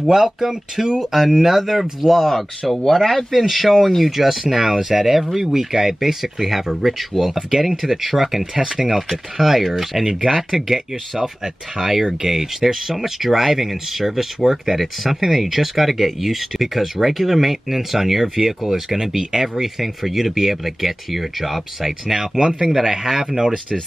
welcome to another vlog. So what I've been showing you just now is that every week I basically have a ritual of getting to the truck and testing out the tires and you got to get yourself a tire gauge. There's so much driving and service work that it's something that you just got to get used to because regular maintenance on your vehicle is going to be everything for you to be able to get to your job sites. Now, one thing that I have noticed is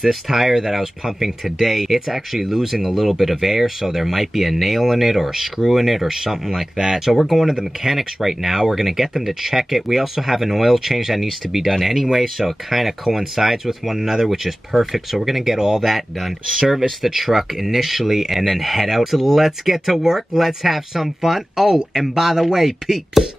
this tire that I was pumping today, it's actually losing a little bit of air so there might be a nail in it or a screw in it or something like that. So we're going to the mechanics right now. We're going to get them to check it. We also have an oil change that needs to be done anyway, so it kind of coincides with one another, which is perfect. So we're going to get all that done, service the truck initially, and then head out. So let's get to work. Let's have some fun. Oh, and by the way, peeps,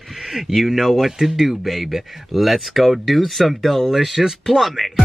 you know what to do, baby. Let's go do some delicious plumbing.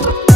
Bye.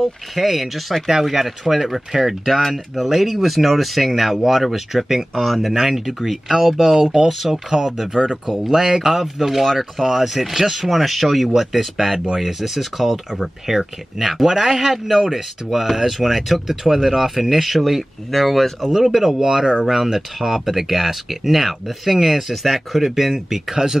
Okay, and just like that, we got a toilet repair done. The lady was noticing that water was dripping on the 90 degree elbow, also called the vertical leg of the water closet. Just want to show you what this bad boy is. This is called a repair kit. Now, what I had noticed was when I took the toilet off initially, there was a little bit of water around the top of the gasket. Now, the thing is, is that could have been because of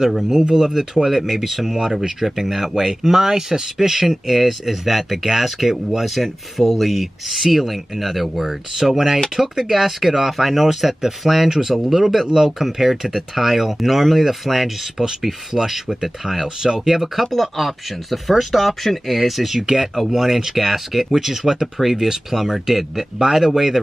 the removal of the toilet, maybe some water was dripping that way. My suspicion is, is that the gasket wasn't fully sealing, in other words. So when I took the gasket off, I noticed that the flange was a little bit low compared to the tile. Normally the flange is supposed to be flush with the tile. So you have a couple of options. The first option is, is you get a one inch gasket, which is what the previous plumber did. By the way, the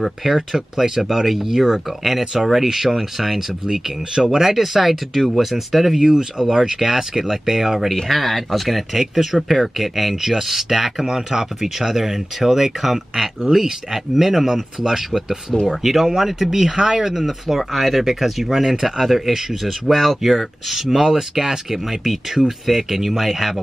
repair took place about a year ago and it's already showing signs of leaking. So what I decided to do was instead of use a large gasket like they already had, I was gonna take this repair kit and just stack them on top of each other until they come at least, at minimum, flush with the floor. You don't want it to be higher than the floor either because you run into other issues as well. Your smallest gasket might be too thick and you might have a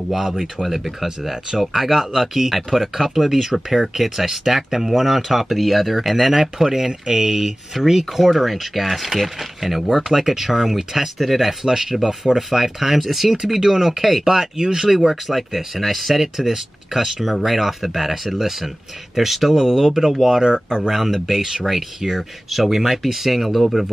wobbly toilet because of that. So I got lucky. I put a couple of these repair kits. I stacked them one on top of the other and then I put in a three quarter inch gasket and it worked like a charm. We tested it. I flushed it about four to five times. It seemed to be doing okay, but usually works like this. And I set it to this customer right off the bat. I said, listen, there's still a little bit of water around the base right here. So we might be seeing a little bit of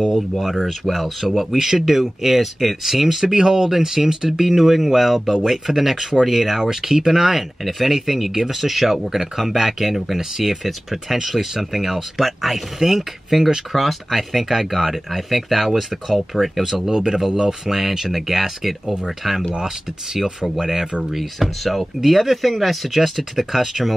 old water as well. So what we should do is it seems to be holding, seems to be doing well, but wait for the next 48 hours. Keep an eye on And if anything, you give us a shout. We're going to come back in. We're going to see if it's potentially something else. But I think, fingers crossed, I think I got it. I think that was the culprit. It was a little bit of a low flange and the gasket over time lost its seal for whatever reason. So the other thing that I suggested to the customer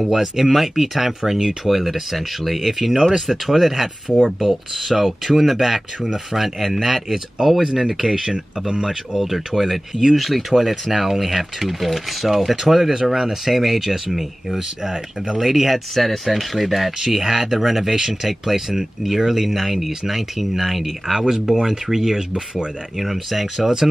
was it might be time for a new toilet essentially. If you notice the toilet had four bolts, so two in the back, two in the front, and that is always an indication of a much older toilet. Usually toilets now only have two bolts. So the toilet is around the same age as me. It was, uh, the lady had said essentially that she had the renovation take place in the early 90s, 1990. I was born three years before that, you know what I'm saying? So it's an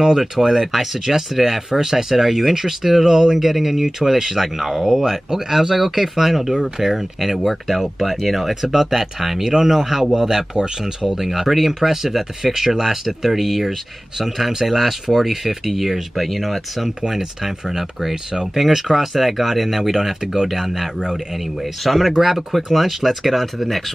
older toilet. I suggested it at first. I said, are you interested at all in getting a new toilet? She's like, no, I, okay, I was like, okay, fine, I'll do a repair, and, and it worked out. But, you know, it's about that time. You don't know how well that porcelain's holding up. Pretty impressive that the fixture lasted 30 years. Sometimes they last 40, 50 years, but, you know, at some point it's time for an upgrade. So, fingers crossed that I got in that we don't have to go down that road anyways. So, I'm gonna grab a quick lunch. Let's get on to the next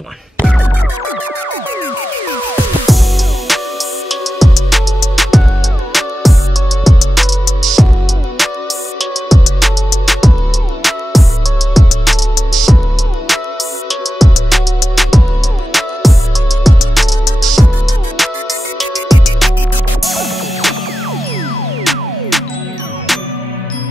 one.